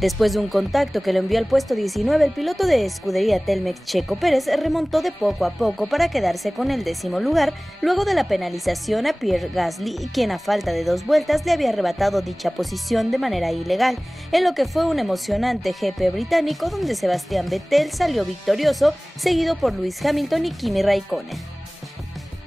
Después de un contacto que lo envió al puesto 19, el piloto de escudería Telmex Checo Pérez remontó de poco a poco para quedarse con el décimo lugar, luego de la penalización a Pierre Gasly, quien a falta de dos vueltas le había arrebatado dicha posición de manera ilegal, en lo que fue un emocionante GP británico donde Sebastián Vettel salió victorioso, seguido por Luis Hamilton y Kimi Raikkonen.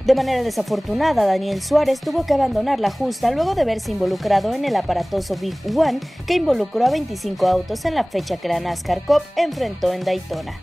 De manera desafortunada, Daniel Suárez tuvo que abandonar la justa luego de verse involucrado en el aparatoso Big One que involucró a 25 autos en la fecha que la NASCAR Cup enfrentó en Daytona.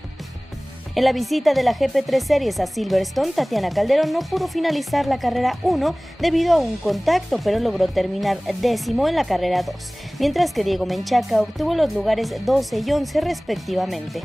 En la visita de la GP3 Series a Silverstone, Tatiana Calderón no pudo finalizar la carrera 1 debido a un contacto, pero logró terminar décimo en la carrera 2, mientras que Diego Menchaca obtuvo los lugares 12 y 11 respectivamente.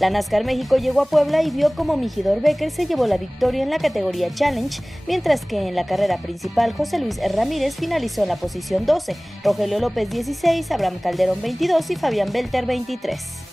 La NASCAR México llegó a Puebla y vio como Mijidor Becker se llevó la victoria en la categoría Challenge, mientras que en la carrera principal José Luis Ramírez finalizó en la posición 12, Rogelio López 16, Abraham Calderón 22 y Fabián Belter 23.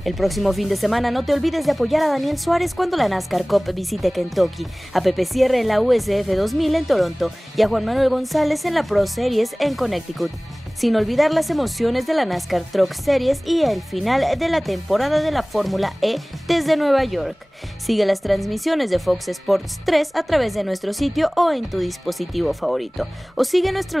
El próximo fin de semana no te olvides de apoyar a Daniel Suárez cuando la NASCAR Cup visite Kentucky, a Pepe Sierra en la USF 2000 en Toronto y a Juan Manuel González en la Pro Series en Connecticut sin olvidar las emociones de la NASCAR Truck Series y el final de la temporada de la Fórmula E desde Nueva York. Sigue las transmisiones de Fox Sports 3 a través de nuestro sitio o en tu dispositivo favorito, o sigue nuestro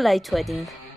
live tweeting.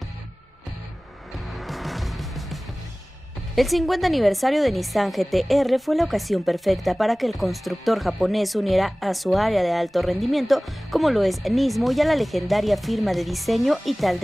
El 50 aniversario de Nissan GTR fue la ocasión perfecta para que el constructor japonés uniera a su área de alto rendimiento, como lo es Nismo, y a la legendaria firma de diseño Ital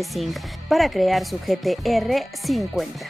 para crear su GTR 50.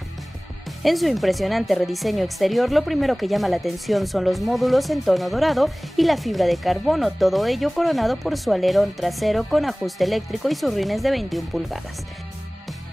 En su impresionante rediseño exterior, lo primero que llama la atención son los módulos en tono dorado y la fibra de carbono, todo ello coronado por su alerón trasero con ajuste eléctrico y sus rines de 21 pulgadas.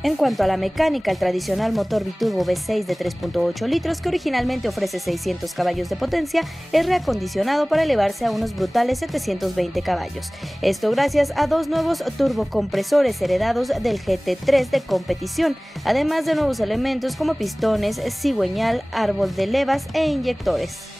En cuanto a la mecánica, el tradicional motor biturbo V6 de 3.8 litros, que originalmente ofrece 600 caballos de potencia, es reacondicionado para elevarse a unos brutales 720 caballos. Esto gracias a dos nuevos turbocompresores heredados del GT3 de competición, además de nuevos elementos como pistones, cigüeñal, árbol de levas e inyectores.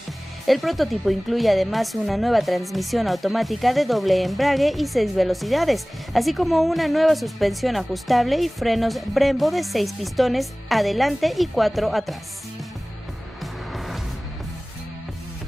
El prototipo incluye además una nueva transmisión automática de doble embrague y 6 velocidades, así como una nueva suspensión ajustable y frenos Brembo de 6 pistones adelante y 4 atrás.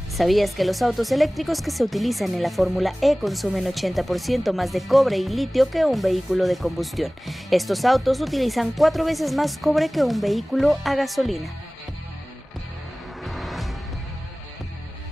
¿Sabías que los autos eléctricos que se utilizan en la Fórmula E consumen 80% más de cobre y litio que un vehículo de combustión? Estos autos utilizan cuatro veces más cobre que un vehículo a gasolina.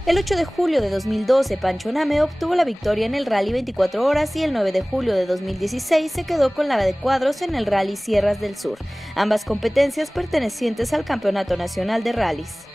El 8 de julio de 2012, Pancho Name obtuvo la victoria en el Rally 24 horas y el 9 de julio de 2016 se quedó con la de cuadros en el Rally Sierras del Sur, ambas competencias pertenecientes al Campeonato Nacional de Rallys.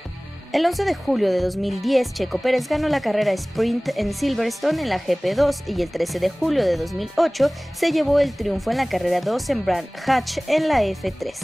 El 11 de julio de 2010, Checo Pérez ganó la carrera sprint en Silverstone en la GP2 y el 13 de julio de 2008 se llevó el triunfo en la carrera 2 en Brand Hatch en la F3.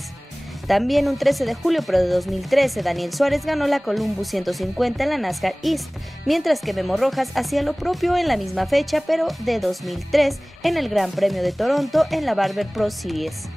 También un 13 de julio pero de 2013, Daniel Suárez ganó la Columbus 150 en la NASCAR East, mientras que Memo Rojas hacía lo propio en la misma fecha pero de 2003 en el Gran Premio de Toronto en la Barber Pro Series.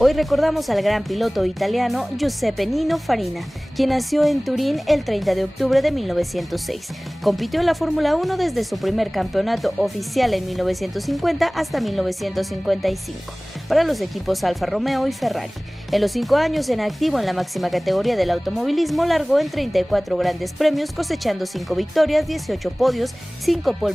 Hoy recordamos al gran piloto italiano Giuseppe Nino Farina, quien nació en Turín el 30 de octubre de 1906. Compitió en la Fórmula 1 desde su primer campeonato oficial en 1950 hasta 1955 para los equipos Alfa Romeo y Ferrari. En los cinco años en activo en la máxima categoría del automovilismo, largó en 34 grandes premios, cosechando 5 victorias, 18 podios, 5 pole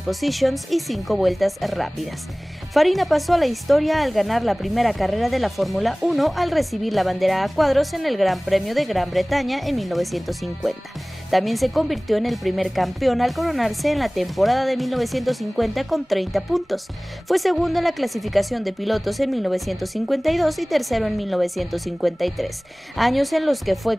positions y 5 vueltas rápidas. Farina pasó a la historia al ganar la primera carrera de la Fórmula 1 al recibir la bandera a cuadros en el Gran Premio de Gran Bretaña en 1950. También se convirtió en el primer campeón al coronarse en la temporada de 1950 con 30 puntos. Fue segundo en la clasificación de pilotos en 1952 y tercero en 1953, años en los que fue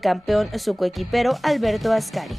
campeón su coequipero Alberto Ascari.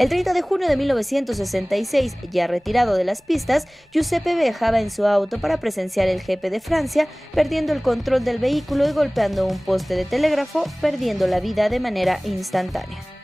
El 30 de junio de 1966, ya retirado de las pistas, Giuseppe viajaba en su auto para presenciar el GP de Francia, perdiendo el control del vehículo y golpeando un poste de telégrafo, perdiendo la vida de manera instantánea.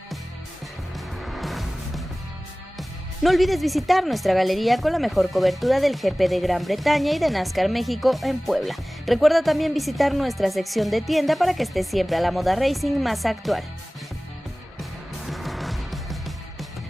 No olvides visitar nuestra galería con la mejor cobertura del GP de Gran Bretaña y de NASCAR México en Puebla. Recuerda también visitar nuestra sección de tienda para que estés siempre a la moda racing más actual.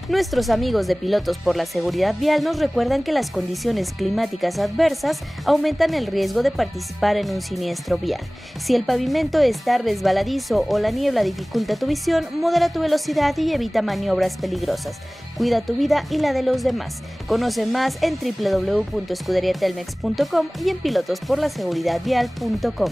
Nuestros amigos de Pilotos por la Seguridad Vial nos recuerdan que las condiciones climáticas adversas aumentan el riesgo de participar en un siniestro vial. Si el pavimento está resbaladizo o la niebla dificulta tu visión, modera tu velocidad y evita maniobras peligrosas. Cuida tu vida y la de los demás. Conoce más en www.escuderiatelmex.com y en pilotosporlaseguridadvial.com.